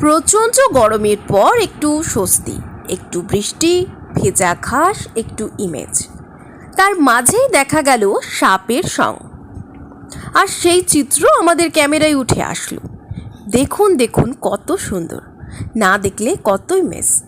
প্রচণ্ড গরমের পর একটু স্বস্তি, একটু বৃষ্টি, ভেজা ঘাস, একটু ইমেজ। তার মাঝেই দেখা গেল সাপের সং। আর সেই চিত্র আমাদের ক্যামেরায় উঠে আসলো। দেখুন দেখুন কত সুন্দর। না দেখলে কতই মিস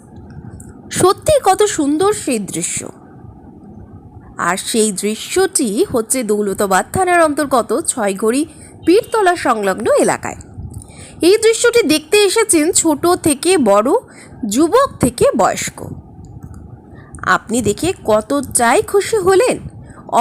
সত্যি কত সুন্দর সেই দৃশ্য। আর সেই দৃশ্যটি হচ্ছে দৌলতাবাদ থানার অন্তর্গত ছয়ঘড়ি পীরতলা সংলগ্ন এলাকায়। এই দৃশ্যটি দেখতে এসেছেন ছোট থেকে বড় যুবক থেকে বয়স্ক আপনি দেখে কত চাই খুশি হলেন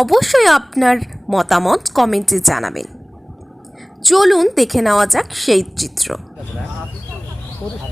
অবশ্যই আপনার মতামত কমেন্টে জানাবেন চলুন দেখে নেওয়া যাক সেই চিত্র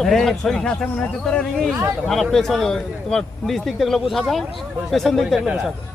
আরে সরিষা আছে মনে হচ্ছে তোরা নাকি আমার পেছনে তোমার নিচ দিক দেখলে বোঝা যায় পেছন দিক দেখলে বোঝা যায়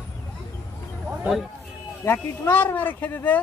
একই মার মেরে খেতে দে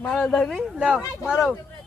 মারো ধরবি দাও মারো এই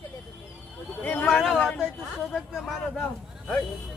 মারো হাত একটু সোজা করে মারো দাও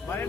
মারে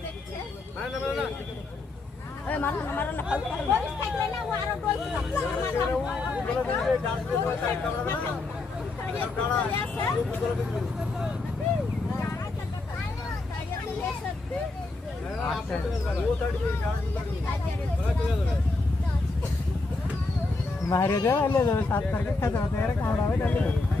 সাত তারিখে খেতে হ্যাঁ, দুই রকম তো হবে আমাদের ছোট আছে ছোট মোবাইল না না আর কান লাগা হবে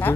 না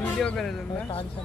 ভিডিও করে দেন না। টেনশন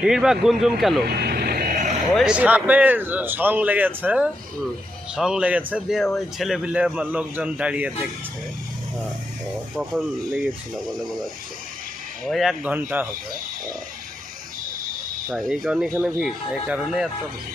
ভিড় বা গুঞ্জুম কেন? ওই সাপের সং লেগেছে। সং লেগেছে দিয়ে ওই ছেলে পিলে লোকজন দাঁড়িয়ে দেখছে। হ্যাঁ, কখন লেগেছিল বলে মনে হচ্ছে? ওই এক ঘণ্টা হবে। তাই এই কারণে এখানে ভিড়? এই কারণে এত ভিড়।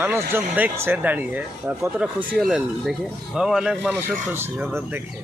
মানুষজন দেখছে দাঁড়িয়ে। কতটা খুশি হলেন দেখে? ও অনেক মানুষও খুশি ওদের দেখে।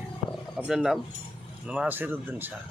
আপনার নাম? নাসিরুদ্দিন শাহ।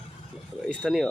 স্থানীয়?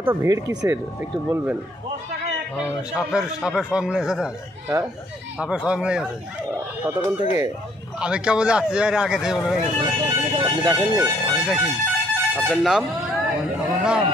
এত ভিড় কিসের? একটু বলবেন। সাপের সাপের সং আছে হ্যাঁ? সাপের সং আছে কতক্ষণ থেকে? আমি কেবল আসছি আর আগে থেকে হয়ে গেছে। আপনি দেখেননি? আমি দেখি আপনার নাম? আমার নাম?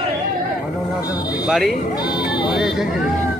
বাড়ি?